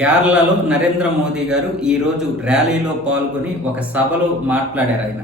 కేరళలో నరేంద్ర మోదీ గారు ఈరోజు ర్యాలీలో పాల్గొని ఒక సభలో మాట్లాడారు ఆయన.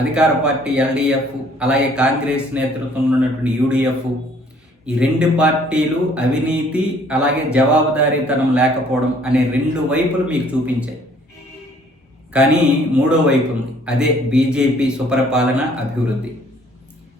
అధికార పార్టీ ఎల్డీఎఫ్ అలాగే కాంగ్రెస్ నేతృత్వంలో ఉన్నటువంటి యూడిఎఫ్ ఈ రెండు పార్టీలు అవినీతి అలాగే జవాబుదారీతనం లేకపోవడం అనే రెండు వైపులు మీకు చూపించాయి. కానీ మూడో వైపు ఉంది. అదే బీజేపీ సుపరిపాలన అభివృద్ధి.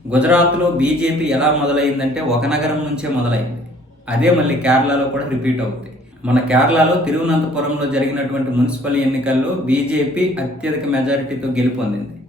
గుజరాత్లో బీజేపీ ఎలా మొదలైందంటే ఒక నగరం నుంచే మొదలైంది. అదే మళ్ళీ కేరళలో కూడా రిపీట్ అవుతుంది మన కేరళలో తిరువనంతపురంలో జరిగినటువంటి మున్సిపల్ ఎన్నికల్లో బీజేపీ అత్యధిక మెజారిటీతో గెలుపొందింది.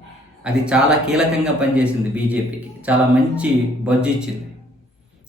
అది చాలా కీలకంగా పనిచేసింది బీజేపీకి. చాలా మంచి బొజ్జు ఇచ్చింది.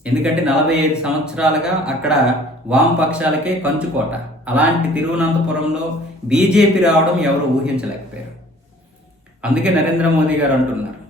ఎందుకంటే నలభై ఐదు సంవత్సరాలుగా అక్కడ వామపక్షాలకే కంచుకోట. అలాంటి తిరువనంతపురంలో బీజేపీ రావడం ఎవరు ఊహించలేకపోయారు. అందుకే నరేంద్ర మోదీ గారు అంటున్నారు.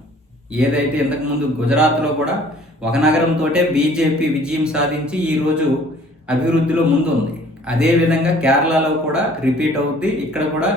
ఏదైతే ఇంతకుముందు గుజరాత్లో కూడా ఒక నగరంతో బీజేపీ విజయం సాధించి ఈరోజు అభివృద్ధిలో ముందుంది. అదేవిధంగా కేరళలో కూడా రిపీట్ అవుద్ది. ఇక్కడ కూడా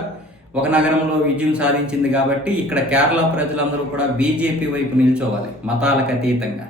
ఒక నగరంలో విజయం సాధించింది కాబట్టి ఇక్కడ కేరళ ప్రజలందరూ కూడా బీజేపీ వైపు నిల్చోవాలి మతాలకు అతీతంగా.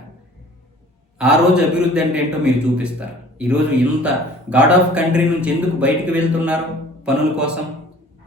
ఆ రోజు అభివృద్ధి అంటే ఏంటో మీరు చూపిస్తారు. ఈరోజు ఇంత గాడ్ ఆఫ్ కంట్రీ నుంచి ఎందుకు బయటికి వెళ్తున్నారు పనుల కోసం?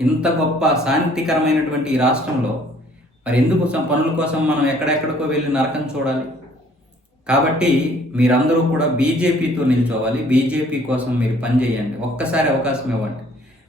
ఇంత గొప్ప శాంతికరమైనటువంటి ఈ రాష్ట్రంలో. మరి ఎందుకు పనుల కోసం మనం ఎక్కడెక్కడికో వెళ్ళి నరకం చూడాలి. కాబట్టి మీరందరూ కూడా బీజేపీతో నిల్చోవాలి. బీజేపీ కోసం మీరు పనిచేయండి ఒక్కసారి అవకాశం ఇవ్వండి.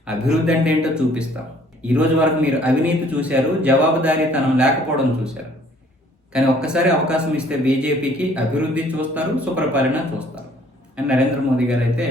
అభివృద్ధి అంటే ఏంటో చూపిస్తాం. ఈరోజు వరకు మీరు అవినీతి చూశారు జవాబుదారీతనం లేకపోవడం చూశారు. కానీ ఒక్కసారి అవకాశం ఇస్తే బీజేపీకి అభివృద్ధి చూస్తారు సుపరిపాలన చూస్తారు. అని నరేంద్ర మోదీ గారు అయితే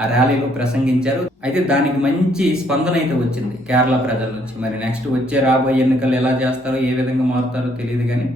ఆ ర్యాలీలో ప్రసంగించారు. అయితే దానికి మంచి స్పందన అయితే వచ్చింది కేరళ ప్రజల నుంచి. మరి నెక్స్ట్ వచ్చే రాబోయే ఎన్నికలు ఎలా చేస్తారో ఏ విధంగా మారుతారో తెలియదు కానీ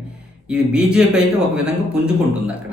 ఇది బీజేపీ అయితే ఒక విధంగా పుంజుకుంటుంది అక్కడ.